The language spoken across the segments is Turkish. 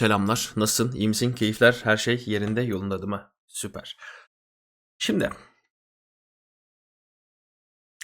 Selamlar. Nasılsın? İyi misin? Keyifler, her şey yerinde, yolunda değil mi? Süper. Şimdi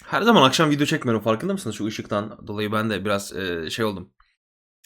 her zaman akşam video çekmiyorum farkında mısınız? Şu ışıktan dolayı ben de biraz e, şey oldum.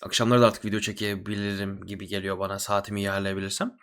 Akşamları da artık video çekebilirim gibi geliyor bana saatimi ayarlayabilirsem.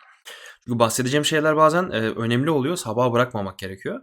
Çünkü bahsedeceğim şeyler bazen e, önemli oluyor. Sabaha bırakmamak gerekiyor.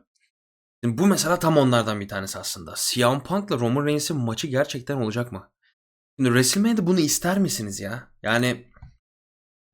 Şimdi bu mesela tam onlardan bir tanesi aslında. CM Punk'la Roman Reigns'in maçı gerçekten olacak mı? Şimdi WrestleMania'da bunu ister misiniz ya? Yani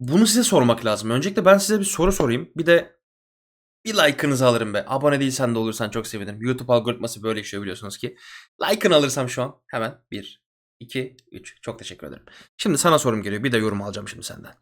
bunu size sormak lazım. Öncelikle ben size bir soru sorayım. Bir de bir like'ınızı alırım be. Abone değilsen de olursan çok sevinirim. YouTube algoritması böyle işliyor biliyorsunuz ki. Like'ını alırsam şu an hemen 1, 2, 3. Çok teşekkür ederim. Şimdi sana sorum geliyor. Bir de yorum alacağım şimdi senden.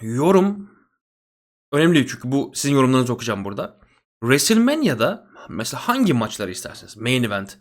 Yorum önemli çünkü bu sizin yorumlarınızı okuyacağım burada. WrestleMania'da mesela hangi maçları isterseniz? Main event.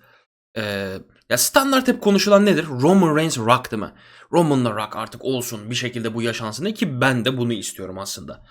Ee, ya standart hep konuşulan nedir? Roman Reigns Rock değil mi? Roman'la Rock artık olsun bir şekilde bu yaşansın ki ben de bunu istiyorum aslında.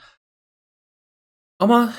Ama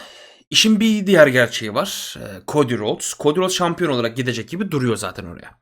işin bir diğer gerçeği var. Ee, Cody Rhodes. Cody Rhodes şampiyon olarak gidecek gibi duruyor zaten oraya.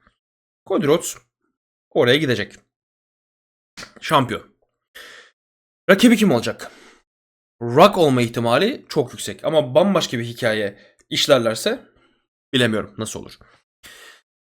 Cody Rhodes oraya gidecek. Şampiyon. Rakibi kim olacak? Rock olma ihtimali çok yüksek. Ama bambaşka bir hikaye işlerlerse bilemiyorum nasıl olur.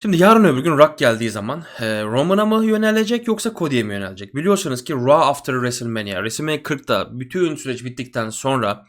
Şimdi yarın öbür gün Rock geldiği zaman e, Roman'a mı yönelecek yoksa Cody'ye mi yönelecek? Biliyorsunuz ki Raw After WrestleMania, WrestleMania 40'ta bütün süreç bittikten sonra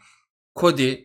Cody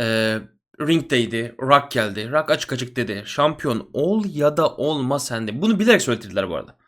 e, ringdeydi, Rock geldi. Rock açık açık dedi. Şampiyon ol ya da olma sende. Bunu bilerek söylediler bu arada.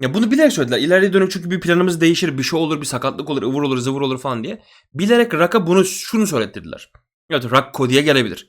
Ya bunu bilerek söylediler. İleriye dönük çünkü bir planımız değişir, bir şey olur, bir sakatlık olur, ıvır olur, zıvır olur falan diye. Bilerek Rock'a bunu şunu söylettirdiler. Evet Rock Cody'ye gelebilir.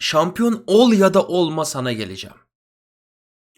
Şampiyon ol ya da olma sana geleceğim.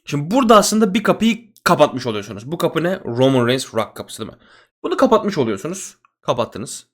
Şimdi burada aslında bir kapıyı kapatmış oluyorsunuz. Bu kapı ne? Roman Reigns Rock kapısı değil mi? Bunu kapatmış oluyorsunuz. Kapattınız.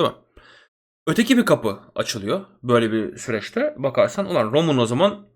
Değil mi? Öteki bir kapı açılıyor. Böyle bir süreçte bakarsan ulan Roman o zaman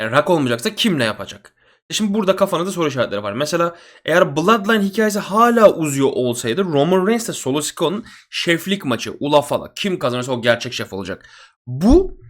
yani Rock olmayacaksa kim ne yapacak? E Şimdi burada kafanızda soru işaretleri var. Mesela eğer Bloodline hikayesi hala uzuyor olsaydı Roman Reigns ile Solo Sikoa'nın şeflik maçı Ulafala kim kazanırsa o gerçek şef olacak. Bu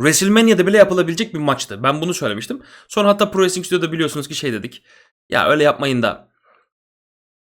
WrestleMania'da bile yapılabilecek bir maçtı. Ben bunu söylemiştim. Sonra hatta Pro Wrestling Studio'da biliyorsunuz ki şey dedik. Ya öyle yapmayın da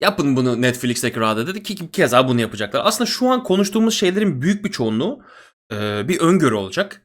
yapın bunu Netflix'teki Raw'da dedik ki keza bunu yapacaklar. Aslında şu an konuştuğumuz şeylerin büyük bir çoğunluğu e, bir öngörü olacak.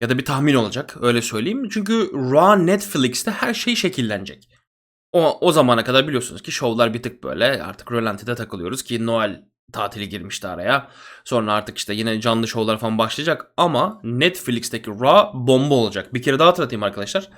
Ya da bir tahmin olacak öyle söyleyeyim. Çünkü Raw Netflix'te her şey şekillenecek. O, o zamana kadar biliyorsunuz ki şovlar bir tık böyle artık rölantide takılıyoruz ki Noel tatili girmişti araya. Sonra artık işte yine canlı şovlar falan başlayacak ama Netflix'teki Raw bomba olacak. Bir kere daha hatırlatayım arkadaşlar.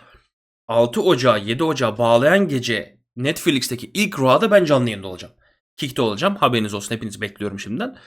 6 Ocağı 7 Ocağı bağlayan gece Netflix'teki ilk Raw'da ben canlı yayında olacağım. Kick'te olacağım. Haberiniz olsun. Hepinizi bekliyorum şimdiden.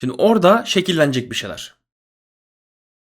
Şimdi orada şekillenecek bir şeyler.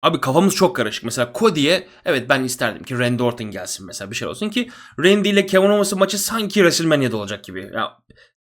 Abi kafamız çok karışık. Mesela Cody'ye evet ben isterdim ki Randy Orton gelsin mesela bir şey olsun ki Randy ile Kevin Owens'ın maçı sanki WrestleMania'da olacak gibi. Ya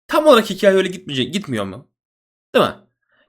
tam olarak hikaye öyle gitmeyecek, gitmiyor mu? Değil mi?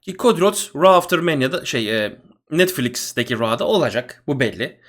Ki Cody Rhodes Raw After Mania'da şey e, Netflix'teki Raw'da olacak. Bu belli.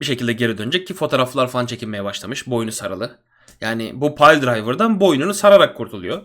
Bir şekilde geri dönecek ki fotoğraflar falan çekinmeye başlamış. Boynu sarılı. Yani bu pile driver'dan boynunu sararak kurtuluyor.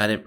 Yani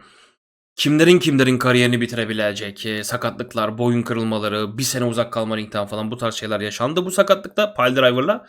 kimlerin kimlerin kariyerini bitirebilecek e, sakatlıklar, boyun kırılmaları, bir sene uzak kalma ringden falan bu tarz şeyler yaşandı bu sakatlıkta pile driver'la.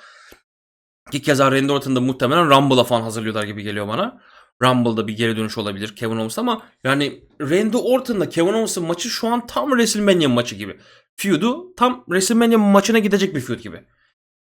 Ki keza Randy Orton'da muhtemelen Rumble'a falan hazırlıyorlar gibi geliyor bana. Rumble'da bir geri dönüş olabilir Kevin Owens ama yani Randy Orton'la Kevin Owens'ın maçı şu an tam WrestleMania maçı gibi. Feud'u tam WrestleMania maçına gidecek bir feud gibi.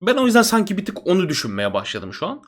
Ben o yüzden sanki bir tık onu düşünmeye başladım şu an.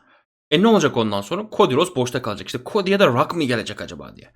E ne olacak ondan sonra? Cody Rhodes boşta kalacak. İşte Cody'ye de Rock mı gelecek acaba diye.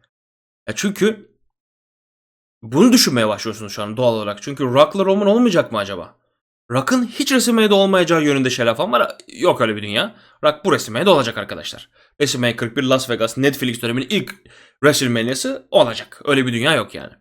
Ya çünkü bunu düşünmeye başlıyorsunuz şu an doğal olarak. Çünkü Rock'la Roman olmayacak mı acaba? Rock'ın hiç WrestleMania'da olmayacağı yönünde falan var. Yok öyle bir dünya. Rock bu WrestleMania'da olacak arkadaşlar. WrestleMania 41 Las Vegas Netflix döneminin ilk WrestleMania'sı olacak. Öyle bir dünya yok yani.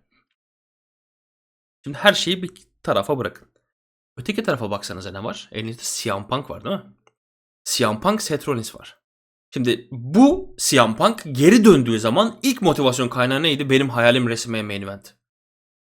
Şimdi her şeyi bir tarafa bırakın. Öteki tarafa baksanıza ne var? Elinizde CM Punk var değil mi? CM Punk, Seth Rollins var. Şimdi bu CM Punk geri döndüğü zaman ilk motivasyon kaynağı neydi? Benim hayalim WrestleMania main event.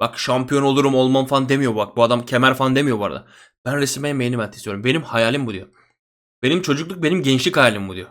Bak şampiyon olurum olmam falan demiyor bak. Bu adam kemer falan demiyor bu arada. Ben WrestleMania main event istiyorum. Benim hayalim bu diyor. Benim çocukluk, benim gençlik hayalim bu diyor.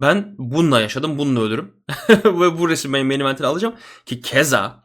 Ben bununla yaşadım, bununla ölürüm. Ve bu WrestleMania main eventini alacağım. Ki keza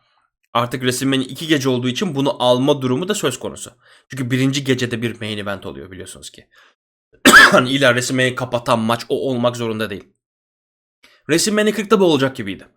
artık WrestleMania iki gece olduğu için bunu alma durumu da söz konusu. Çünkü birinci gecede bir main event oluyor biliyorsunuz ki. hani illa WrestleMania'yı kapatan maç o olmak zorunda değil. WrestleMania 40'ta bu olacak gibiydi.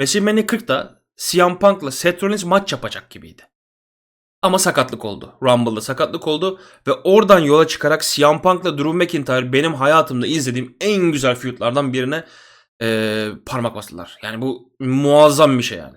WrestleMania 40'ta CM Punk'la Seth Rollins maç yapacak gibiydi. Ama sakatlık oldu. Rumble'da sakatlık oldu ve oradan yola çıkarak CM Punk'la Drew McIntyre benim hayatımda izlediğim en güzel feudlardan birine eee, parmak bastılar. Yani bu muazzam bir şey yani.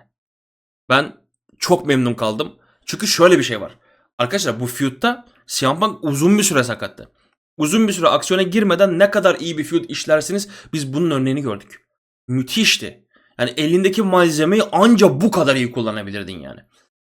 Ben çok memnun kaldım. Çünkü şöyle bir şey var. Arkadaşlar bu feud'da CM Punk uzun bir süre sakattı. Uzun bir süre aksiyona girmeden ne kadar iyi bir feud işlersiniz biz bunun örneğini gördük. Müthişti. Yani elindeki malzemeyi anca bu kadar iyi kullanabilirdin yani.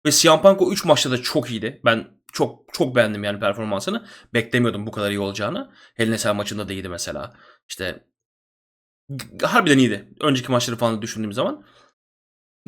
Ve CM Punk o 3 maçta da çok iyiydi. Ben çok çok beğendim yani performansını. Beklemiyordum bu kadar iyi olacağını. Hell in a Cell maçında da iyiydi mesela. İşte harbiden iyiydi. Önceki maçları falan düşündüğüm zaman.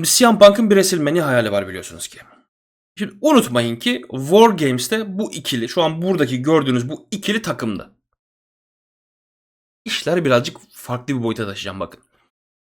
CM Punk'ın bir WrestleMania hayali var biliyorsunuz ki. Şimdi unutmayın ki War Games'te bu ikili, şu an buradaki gördüğünüz bu ikili takımdı. İşler birazcık farklı bir boyuta taşıyacağım bakın.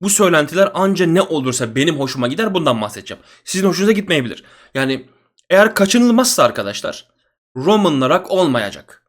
Bu söylentiler anca ne olursa benim hoşuma gider bundan bahsedeceğim. Sizin hoşunuza gitmeyebilir. Yani eğer kaçınılmazsa arkadaşlar Roman'la Rock olmayacak.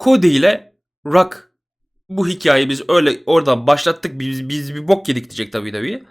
Cody ile Rock bu hikayeyi biz öyle oradan başlattık biz, biz bir bok yedik diyecek tabii tabii.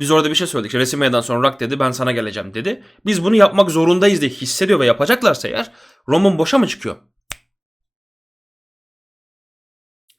Biz orada bir şey söyledik. İşte sonra Rock dedi ben sana geleceğim dedi. Biz bunu yapmak zorundayız diye hissediyor ve yapacaklarsa eğer Roman boşa mı çıkıyor?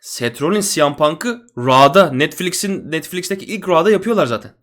Seth Rollins CM Punk'ı Raw'da Netflix'in Netflix'teki ilk Raw'da yapıyorlar zaten.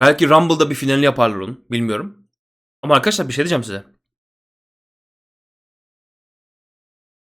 Belki Rumble'da bir finalini yaparlar onun. Bilmiyorum. Ama arkadaşlar bir şey diyeceğim size.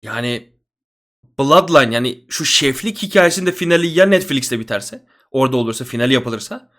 Yani Bloodline yani şu şeflik hikayesinde finali ya Netflix'te biterse orada olursa finali yapılırsa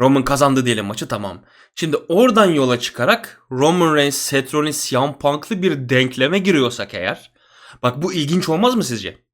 Roman kazandı diyelim maçı tamam. Şimdi oradan yola çıkarak Roman Reigns, Seth Rollins, CM Punk'lı bir denkleme giriyorsak eğer bak bu ilginç olmaz mı sizce?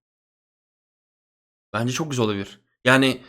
Bence çok güzel olabilir. Yani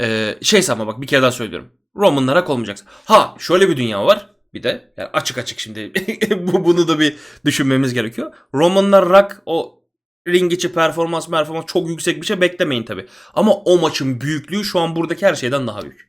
e, şeyse ama bak bir kere daha söylüyorum. Roman'la Rock olmayacaksın. Ha şöyle bir dünya var. Bir de yani açık açık şimdi bu bunu da bir düşünmemiz gerekiyor. Roman'la Rock o ring içi performans performans çok yüksek bir şey beklemeyin tabi. Ama o maçın büyüklüğü şu an buradaki her şeyden daha büyük.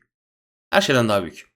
Her şeyden daha büyük.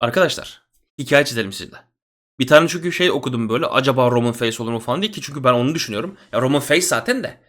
Arkadaşlar hikaye çizelim sizle. Bir tane çünkü şey okudum böyle acaba Roman Face olur mu falan diye ki çünkü ben onu düşünüyorum. Ya Roman Face zaten de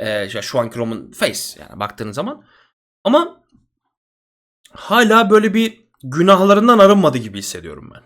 ee, şu anki Roman Face yani baktığınız zaman. Ama hala böyle bir günahlarından arınmadı gibi hissediyorum ben.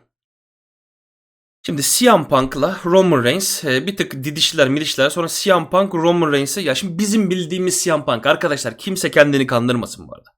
Şimdi CM Punk'la Roman Reigns e, bir tık didiştiler midiştiler sonra CM Punk Roman Reigns'e ya şimdi bizim bildiğimiz CM Punk arkadaşlar kimse kendini kandırmasın bu arada.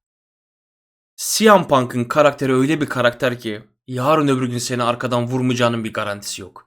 CM Punk'ın karakteri öyle bir karakter ki yarın öbür gün seni arkadan vurmayacağının bir garantisi yok.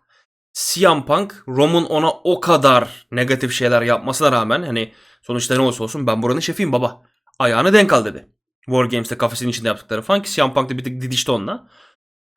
CM Punk Roman ona o kadar negatif şeyler yapmasına rağmen hani sonuçta ne olursa olsun ben buranın şefiyim baba. Ayağını denk al dedi. War Games'te kafesinin içinde yaptıkları falan ki CM Punk da bir tık didişti onunla.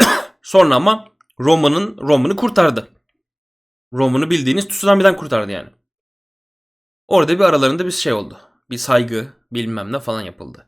Sonra ama Roman'ın Roman'ı kurtardı. Roman'ı bildiğiniz tsunami'den kurtardı yani. Orada bir aralarında bir şey oldu. Bir saygı bilmem ne falan yapıldı.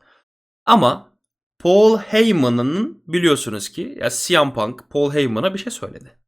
Ama Paul Heyman'ın biliyorsunuz ki ya CM Punk Paul Heyman'a bir şey söyledi.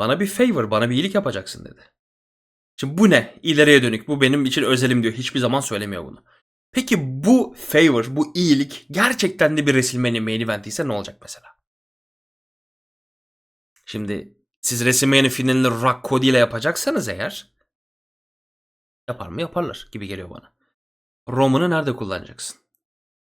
Bana bir favor, bana bir iyilik yapacaksın dedi. Şimdi bu ne? İleriye dönük. Bu benim için özelim diyor. Hiçbir zaman söylemiyor bunu. Peki bu favor, bu iyilik gerçekten de bir WrestleMania main event ise ne olacak mesela? Şimdi siz WrestleMania finalini Rock Cody ile yapacaksanız eğer yapar mı yaparlar gibi geliyor bana. Roman'ı nerede kullanacaksın?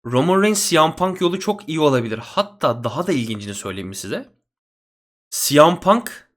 Roman Reigns CM Punk yolu çok iyi olabilir. Hatta daha da ilgincini söyleyeyim size? CM Punk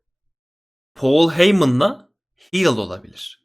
Paul Heyman'la heel olabilir.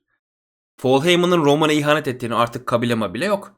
Paul Heyman'ın Roman'a ihanet ettiğini artık kabileme bile yok.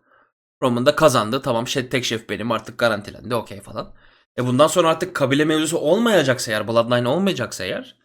Roman da kazandı. Tamam şey, tek şef benim artık garantilendi okey falan. E bundan sonra artık kabile mevzusu olmayacaksa eğer Bloodline olmayacaksa eğer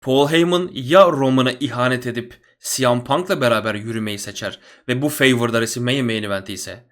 Paul Heyman ya Roman'a ihanet edip CM Punk'la beraber yürümeyi seçer ve bu favor'da WrestleMania main eventi ise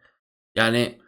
yani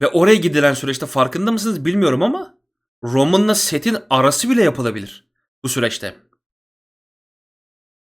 ve oraya gidilen süreçte farkında mısınız bilmiyorum ama Roman'la Seth'in arası bile yapılabilir bu süreçte.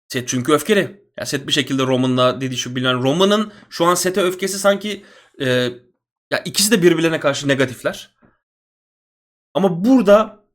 Seth çünkü öfkeli. Ya Seth bir şekilde Roman'la dedi şu bilen Roman'ın şu an Seth'e öfkesi sanki e, ya ikisi de birbirlerine karşı negatifler. Ama burada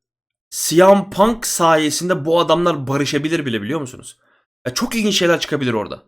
CM Punk sayesinde bu adamlar barışabilir bile biliyor musunuz? Ya çok ilginç şeyler çıkabilir orada.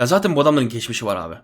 Ya zaten bu adamların geçmişi var abi.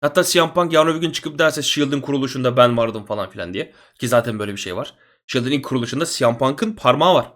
Hatta CM Punk yarın öbür gün çıkıp derse Shield'ın kuruluşunda ben vardım falan filan diye. Ki zaten böyle bir şey var. Shield'ın ilk kuruluşunda CM Punk'ın parmağı var.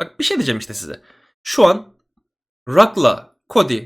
Bak bir şey diyeceğim işte size. Şu an Rock'la Cody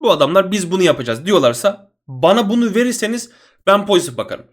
bu adamlar biz bunu yapacağız diyorlarsa bana bunu verirseniz ben pozitif bakarım.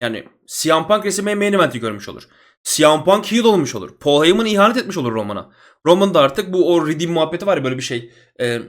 Yani CM Punk WrestleMania main event'i görmüş olur. CM Punk heel olmuş olur. Paul Heyman ihanet etmiş olur Roman'a. Roman da artık bu o redeem muhabbeti var ya böyle bir şey. e,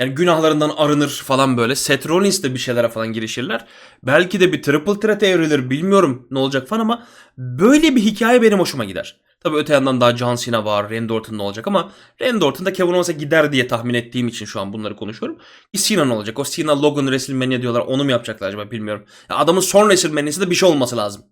yani günahlarından arınır falan böyle. Seth Rollins de bir şeylere falan girişirler. Belki de bir triple threat evrilir bilmiyorum ne olacak falan ama böyle bir hikaye benim hoşuma gider. Tabii öte yandan daha John Cena var, Randy Orton ne olacak ama Randy Orton da Kevin Owens'a gider diye tahmin ettiğim için şu an bunları konuşuyorum. Bir Cena ne olacak? O Cena Logan WrestleMania diyorlar onu mu yapacaklar acaba bilmiyorum. Ya adamın son WrestleMania'sı da bir şey olması lazım.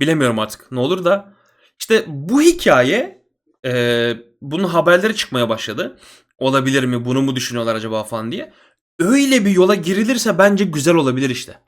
Bilemiyorum artık ne olur da. İşte bu hikaye e, bunun haberleri çıkmaya başladı. Olabilir mi bunu mu düşünüyorlar acaba falan diye. Öyle bir yola girilirse bence güzel olabilir işte.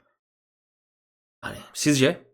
Hani sizce?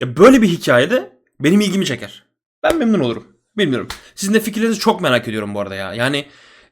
Ya böyle bir hikayede benim ilgimi çeker. Ben memnun olurum. Bilmiyorum. Sizin de fikirlerinizi çok merak ediyorum bu arada ya. Yani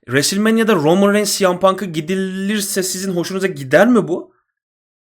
WrestleMania'da Roman Reigns CM Punk'a gidilirse sizin hoşunuza gider mi bu?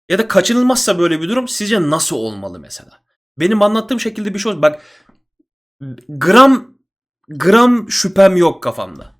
Ya da kaçınılmazsa böyle bir durum sizce nasıl olmalı mesela? Benim anlattığım şekilde bir şey olsun. Bak gram gram şüphem yok kafamda.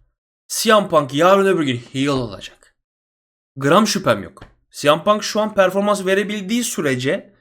CM Punk yarın öbür gün heel olacak. Gram şüphem yok. CM Punk şu an performans verebildiği sürece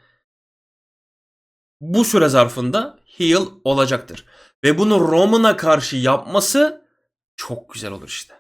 bu süre zarfında heel olacaktır. Ve bunu Roman'a karşı yapması çok güzel olur işte.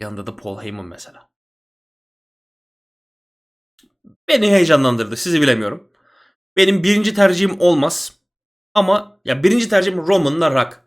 Yanında da Paul Heyman mesela. Beni heyecanlandırdı. Sizi bilemiyorum. Benim birinci tercihim olmaz. Ama ya birinci tercihim Roman'la Rock.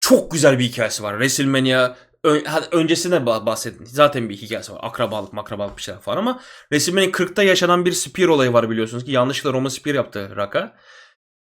Çok güzel bir hikayesi var. WrestleMania ön, hadi öncesinde bah- bahsedin. Zaten bir hikayesi var. Akrabalık makrabalık bir şeyler falan ama WrestleMania 40'ta yaşanan bir Spear olayı var biliyorsunuz ki. Yanlışlıkla Roman Spear yaptı Rock'a.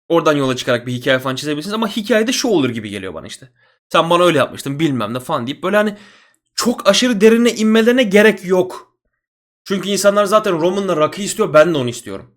Oradan yola çıkarak bir hikaye falan çizebilirsiniz ama hikayede şu olur gibi geliyor bana işte. Sen bana öyle yapmıştın bilmem ne falan deyip böyle hani çok aşırı derine inmelerine gerek yok. Çünkü insanlar zaten Roman'la Rock'ı istiyor ben de onu istiyorum.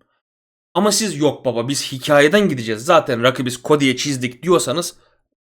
Ama siz yok baba biz hikayeden gideceğiz. Zaten Rock'ı biz Cody'ye çizdik diyorsanız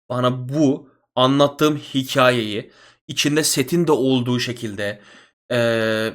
bana bu anlattığım hikayeyi içinde setin de olduğu şekilde eee,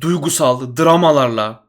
duygusal dramalarla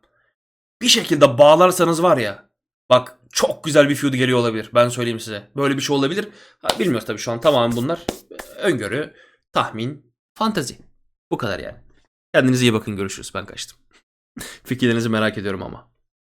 bir şekilde bağlarsanız var ya bak çok güzel bir feud geliyor olabilir. Ben söyleyeyim size. Böyle bir şey olabilir. Ha, bilmiyoruz tabii şu an tamamen bunlar öngörü, tahmin, fantazi. Bu kadar yani. Kendinize iyi bakın görüşürüz. Ben kaçtım. Fikirlerinizi merak ediyorum ama.